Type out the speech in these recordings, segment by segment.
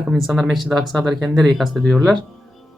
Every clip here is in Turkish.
takım insanlar Mescid-i Aksa derken nereyi kastediyorlar?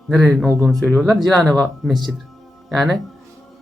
Nerenin olduğunu söylüyorlar. Ciraneva Mescidi. Yani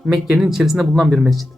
Mekke'nin içerisinde bulunan bir mescid.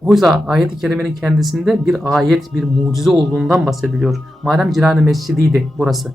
Oysa ayet-i kerimenin kendisinde bir ayet, bir mucize olduğundan bahsediliyor. Madem Cirane Mescidiydi burası.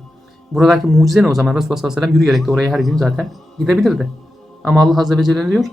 Buradaki mucize ne o zaman? Resulullah sallallahu aleyhi ve sellem yürüyerek de oraya her gün zaten gidebilirdi. Ama Allah azze ve celle diyor?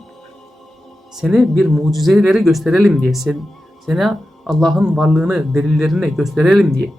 Seni bir mucizeleri gösterelim diye, sen, sana Allah'ın varlığını, delillerini gösterelim diye.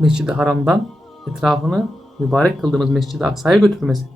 Mescid-i Haram'dan etrafını mübarek kıldığımız Mescid-i Aksa'ya götürmesi.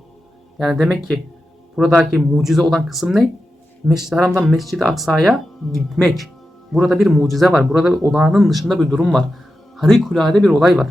Yani demek ki buradaki mucize olan kısım ne? Mescid-i Haram'dan Mescid-i Aksa'ya gitmek. Burada bir mucize var. Burada olağanın dışında bir durum var. Harikulade bir olay var.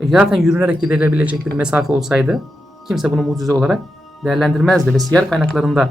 E zaten yürünerek gidilebilecek bir mesafe olsaydı kimse bunu mucize olarak değerlendirmezdi. Ve siyer kaynaklarında,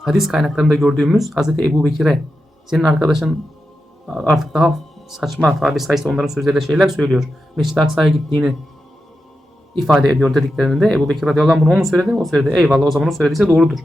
hadis kaynaklarında gördüğümüz Hz. Ebu Bekir'e senin arkadaşın artık daha saçma tabi sayısı onların sözleriyle şeyler söylüyor. Mescid-i Aksa'ya gittiğini ifade ediyor dediklerinde Ebu Bekir radıyallahu anh bunu mu söyledi? O söyledi. Eyvallah o zaman o söylediyse doğrudur.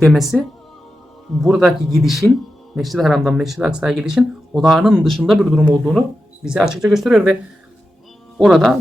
Demesi buradaki gidişin Mescid-i Haram'dan Mescid-i Aksa'ya gidişin odağının dışında bir durum olduğunu bize açıkça gösteriyor ve orada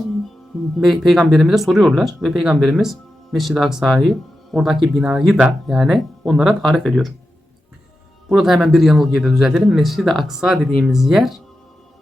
Pe- peygamberimize soruyorlar ve peygamberimiz Mescid-i Aksa'yı oradaki binayı da yani onlara tarif ediyor. Burada hemen bir yanılgıyı da düzeltelim. Mescid-i Aksa dediğimiz yer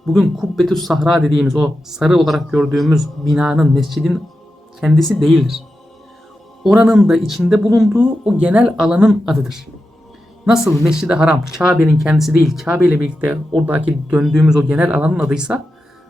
bugün Kubbetüs Sahra dediğimiz o sarı olarak gördüğümüz binanın, mescidin kendisi değildir. Oranın da içinde bulunduğu o genel alanın adıdır. Nasıl Mescid-i Haram Kabe'nin kendisi değil, Kabe ile birlikte oradaki döndüğümüz o genel alanın adıysa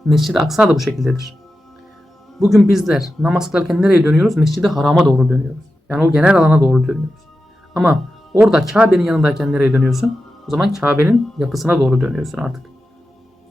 Mescid-i Aksa da bu şekildedir. Bugün bizler namaz kılarken nereye dönüyoruz? Mescid-i Haram'a doğru dönüyoruz. Yani o genel alana doğru dönüyoruz. Ama orada Kabe'nin yanındayken nereye dönüyorsun? O zaman Kabe'nin yapısına doğru dönüyorsun artık.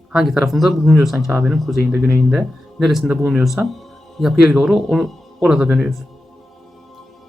Hangi tarafında bulunuyorsan Kabe'nin kuzeyinde, güneyinde, neresinde bulunuyorsan yapıya doğru onu, orada dönüyorsun.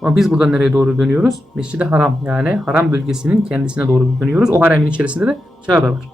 Ama biz buradan nereye doğru dönüyoruz? Mescid-i Haram yani haram bölgesinin kendisine doğru dönüyoruz. O haremin içerisinde de Kabe var.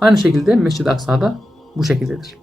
Aynı şekilde Mescid-i Aksa'da bu şekildedir.